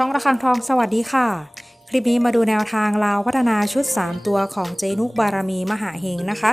ช่องระฆังทองสวัสดีค่ะ คลิปนี้มาดูแนวทางลาวพัฒนาชุด 3 ตัวของเจนุกบารมีมหาเฮงนะคะ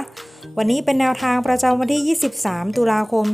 วันนี้เป็นแนวทางประจำวันที่ 23 ตุลาคม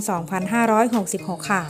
2566 ค่ะ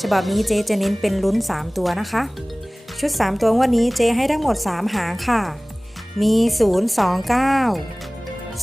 ฉบับนี้เจจะเน้นเป็นลุ้น 3 ตัวนะคะ ชุด 3 ตัววันนี้เจให้ทั้งหมด 3 หางค่ะ มี 029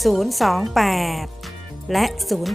028 และ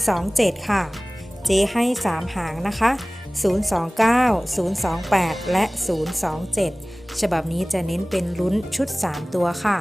027 ค่ะ เจให้ 3 หางนะคะ 029 028 และ 027 ฉบับนี้จะเน้นเป็นลุ้นชุด 3 ตัวค่ะ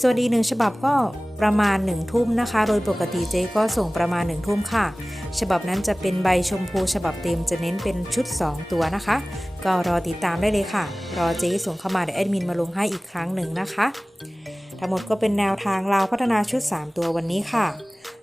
ส่วนอีกหนึ่งฉบับก็ประมาณ 1 ทุ่มนะคะ โดยปกติเจ๊ก็ส่งประมาณ 1 ทุ่มค่ะ ฉบับนั้นจะเป็นใบชมพู ฉบับเต็มจะเน้นเป็นชุด 2 ตัวนะคะ ก็รอติดตามได้เลยค่ะ รอเจ๊ส่งเข้ามาเดี๋ยวแอดมินมาลงให้อีกครั้งหนึ่งนะคะ ทั้งหมดก็เป็นแนวทางลาวพัฒนาชุด 3 ตัววันนี้ค่ะ